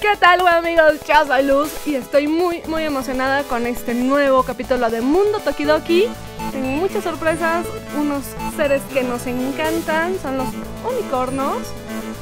¿Qué tal, amigos? Yo soy Luz y estoy muy, muy emocionada con este nuevo capítulo de Mundo Tokidoki. Tengo muchas sorpresas, unos seres que nos encantan, son los unicornos.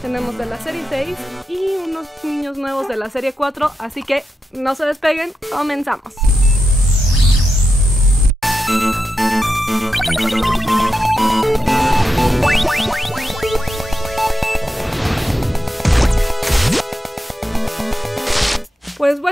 Tenemos de la serie 6 y unos niños nuevos de la serie 4, así que no se despeguen, comenzamos.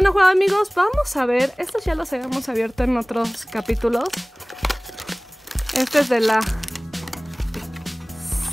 Bueno, juego amigos, vamos a ver. Estos ya los habíamos abierto en otros capítulos. Este es de la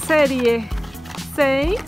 serie 6.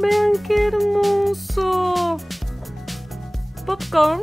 Vean qué hermoso. Popcorn,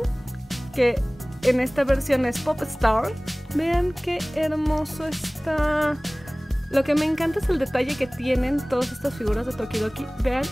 que en esta versión es Popstar. Vean qué hermoso está. Lo que me encanta es el detalle que tienen todas estas figuras de Tokidoki. Vean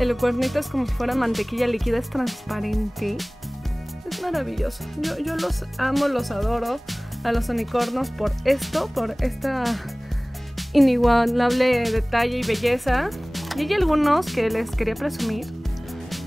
el cuernito es como si fuera mantequilla líquida, es transparente. Es maravilloso. Yo, yo los amo, los adoro a los unicornos por esto, por esta inigualable detalle y belleza. Y hay algunos que les quería presumir,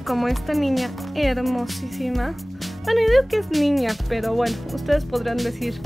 como esta niña hermosísima. Bueno, yo digo que es niña, pero bueno, ustedes podrán decir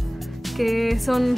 que son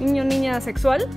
niño niña sexual.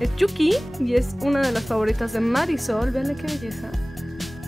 Es Chucky y es una de las favoritas de Marisol. Veanle qué belleza.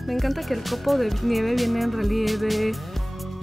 Me encanta que el copo de nieve viene en relieve,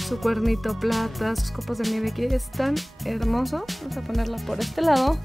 su cuernito plata, sus copos de nieve que es tan hermoso. Vamos a ponerla por este lado.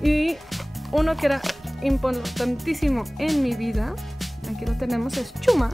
Y uno que era importantísimo en mi vida, aquí lo tenemos, es Chuma.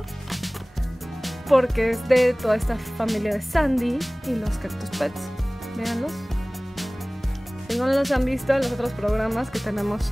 Porque es de toda esta familia de Sandy y los Cactus Pets. Véanlos. Si no los han visto los otros programas que tenemos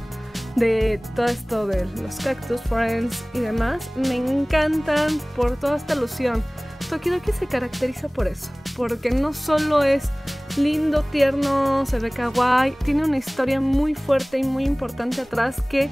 de todo esto de los Cactus Friends y demás, me encantan por toda esta alusión. Tokidoki se caracteriza por eso, porque no solo es lindo, tierno, se ve kawaii, tiene una historia muy fuerte y muy importante atrás que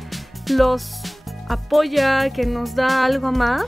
los apoya, que nos da algo más.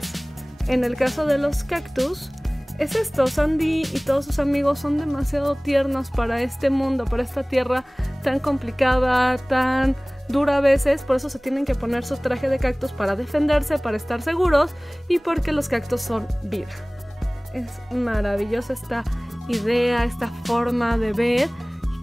En el caso de los cactus, es esto, Sandy y todos sus amigos son demasiado tiernos para este mundo, para esta tierra tan complicada, tan dura a veces, por eso se tienen que poner su traje de cactus para defenderse, para estar seguros y porque los cactus son vida. Es maravillosa esta idea, esta forma de ver.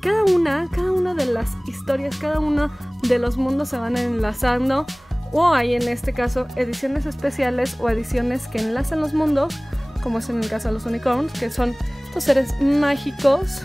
Cada una, cada una de las historias, cada uno de los mundos se van enlazando. O hay en este caso ediciones especiales o ediciones que enlazan los mundos, como es en el caso de los unicorns, que son estos seres mágicos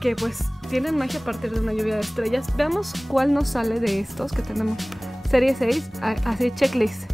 que pues tienen magia a partir de una lluvia de estrellas. Veamos cuál nos sale de estos que tenemos. Serie 6, así checklist.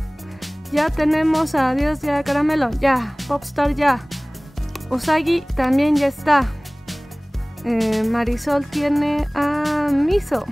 Ya tenemos a Dios ya Caramelo, ya. Popstar ya. Usagi también ya está. Eh, Marisol tiene a Miso.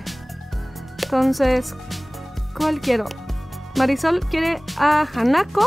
Entonces, ¿cuál quiero? Marisol quiere a Hanako.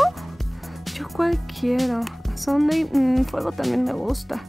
Yo cuál quiero. Sunday, mm, Fuego también me gusta.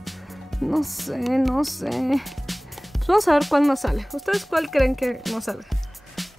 No sé, no sé. Pues vamos a ver cuál nos sale. ¿Ustedes cuál creen que nos salga?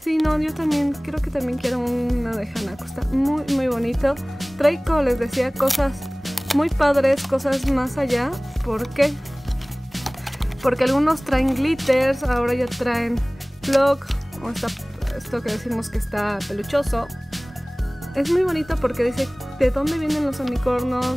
Sí, no, yo también creo que también quiero una de Hanako. Está muy, muy bonito. Trae, como les decía, cosas muy padres, cosas más allá. ¿Por qué? Porque algunos traen glitters, ahora ya traen block, o esto que decimos que está peluchoso. Es muy bonito porque dice de dónde vienen los unicornos.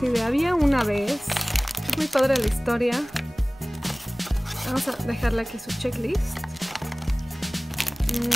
Si de había una vez. Es muy padre la historia. Vamos a dejarle aquí su checklist. Mm,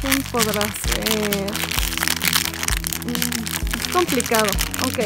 ¿Quién podrá ser? Mm, es complicado. Ok,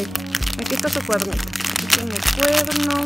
aquí está su cuerno. Aquí tiene cuerno.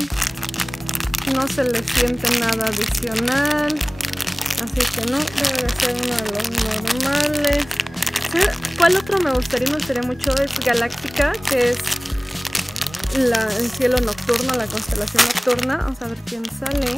No se le siente nada adicional. Así que no, debe ser uno de los normales. ¿Cuál otro me gustaría? Me gustaría mucho es Galáctica, que es la, el cielo nocturno, la constelación nocturna. Vamos a ver quién sale.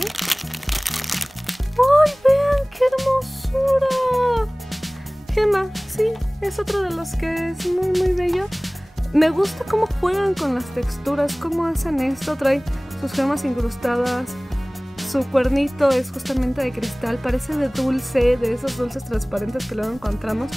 ¡Ay, vean qué hermosura! Gema, sí, es otro de los que es muy, muy bello. Me gusta cómo juegan con las texturas, cómo hacen esto. Trae sus gemas incrustadas. Su cuernito es justamente de cristal, parece de dulce, de esos dulces transparentes que luego encontramos.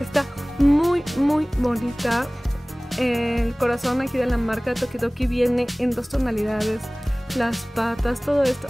Está muy, muy bonita el corazón aquí de la marca de Tokidoki viene en dos tonalidades. Las patas, todo esto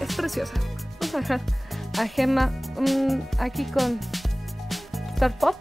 es, preciosa. Vamos a dejar a Gema aquí con Star Pop.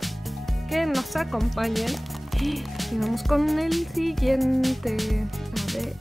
que nos acompañen. Y vamos con el siguiente. A ver.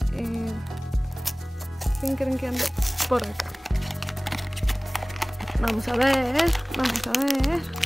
¿Quién creen que ande por acá? Vamos a ver. Vamos a ver.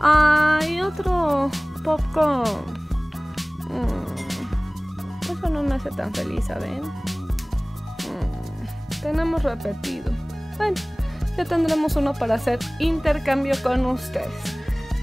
Hay otro popcorn. Mm, eso no me hace tan feliz, ¿saben? Mm, tenemos repetido. Bueno, ya tendremos uno para hacer intercambio con ustedes.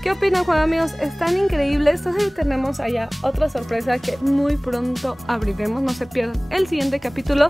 ¿Qué opinan, Juan amigos? Están increíbles. Entonces tenemos allá otra sorpresa que muy pronto abriremos. No se pierdan el siguiente capítulo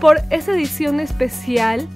por esa edición especial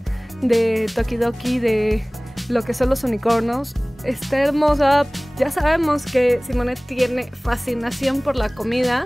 de Tokidoki de lo que son los unicornos. Está hermosa. Ya sabemos que Simone tiene fascinación por la comida.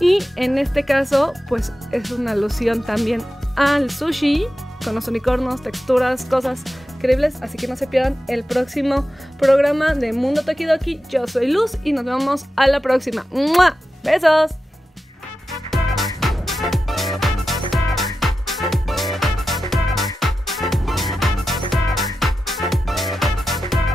Y en este caso, pues es una alusión también al sushi, con los unicornos, texturas, cosas increíbles. Así que no se pierdan el próximo programa de Mundo Tokidoki. Yo soy Luz y nos vemos a la próxima. ¡Mua! ¡Besos!